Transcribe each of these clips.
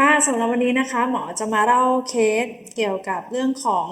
ค่ะสำหรับวันนี้นะคะหมอจะมาเล่าเคสเกี่ยวกับเรื่องของ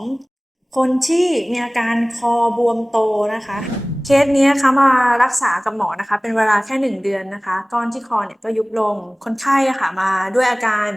คนที่มีอาการคอบวมโตนะคะ เคสนี้คะมารักษากับหมอนะคะ เป็นเวลาแค่หนึ่งเดือนนะคะก้อนที่คอเนี่ยก็ยุบลงคนไข้ะค่ะมาด้วยอาการ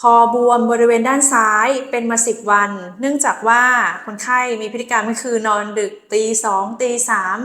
คอบวมบริเวณด้านซ้ายเป็นมาสิบวัน เนื่องจากว่าคนไข้มีพฤติกรรมก็คือนอนดึกตีสองตีสาม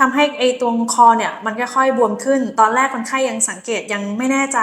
ทำให้ไอตรงคอเนี่ยมันค่อยๆบวมขึ้น ตอนแรกคนไข้ยังสังเกตยังไม่แน่ใจ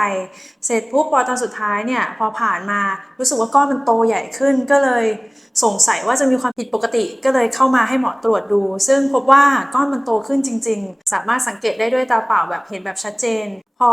เสร็จปุ๊บพอตอนสุดท้ายเนี่ยพอผ่านมารู้สึกว่าก้อนมันโตใหญ่ขึ้นก็เลยสงสัยว่าจะมีความผิดปกติก็เลยเข้ามาให้หมอตรวจดู ซึ่งพบว่าก้อนมันโตขึ้นจริง ๆ สามารถสังเกตได้ด้วยตาเปล่าแบบเห็นแบบชัดเจนพอ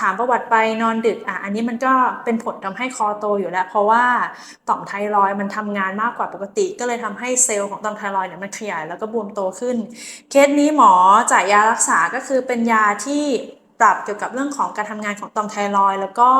ถามประวัติไปนอนดึกอะอันนี้มันก็เป็นผลทำให้คอโตอยู่แล้ว เพราะว่าต่อมไทรอยมันทำงานมากกว่าปกติ ก็เลยทำให้เซลล์ของต่อมไทรอยเนี่ยมันขยายแล้วก็บวมโตขึ้น เคสนี้หมอจ่ายยารักษาก็คือเป็นยาที่ ปรับเกี่ยวกับเรื่องของการทำงานของต่อมไทรอยแล้วก็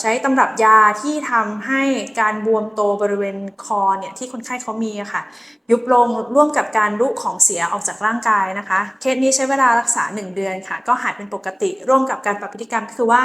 ใช้ตำรับยาที่ทำให้การบวมโตบริเวณคอเนี่ยที่คนไข้เขามีอะค่ะ ยุบลงร่วมกับการลุของเสียออกจากร่างกายนะคะ เคสนี้ใช้เวลารักษา 1 เดือนค่ะ ก็หายเป็นปกติ ร่วมกับการปรับพฤติกรรมก็คือว่า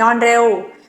นอนเร็ว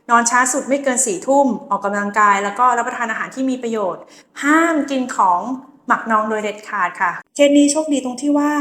นอนช้าสุดไม่เกินสี่ทุ่มออกกำลังกาย แล้วก็รับประทานอาหารที่มีประโยชน์ ห้ามกินของหมักนองโดยเด็ดขาดค่ะ เคสนี้โชคดีตรงที่ว่า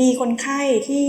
มีคนไข้ที่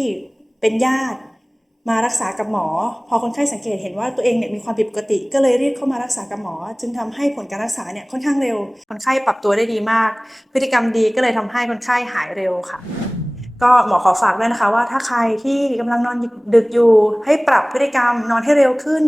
เป็นญาติ มารักษากับหมอ พอคนไข้สังเกตเห็นว่าตัวเองเนี่ยมีความผิดปกติ ก็เลยรีบเข้ามารักษากับหมอ จึงทำให้ผลการรักษาเนี่ยค่อนข้างเร็ว คนไข้ปรับตัวได้ดีมาก พฤติกรรมดีก็เลยทำให้คนไข้หายเร็วค่ะก็หมอขอฝากด้วยนะคะว่าถ้าใครที่กำลังนอนดึกอยู่ ให้ปรับพฤติกรรมนอนให้เร็วขึ้น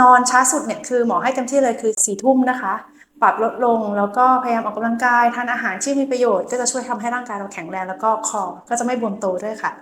นอนช้าสุดเนี่ยคือหมอให้เต็มที่เลยคือสี่ทุ่มนะคะ ปรับลดลงแล้วก็พยายามออกกำลังกายทานอาหารที่มีประโยชน์ก็จะช่วยทำให้ร่างกายเราแข็งแรงแล้วก็คอก็จะไม่บวมโตด้วยค่ะ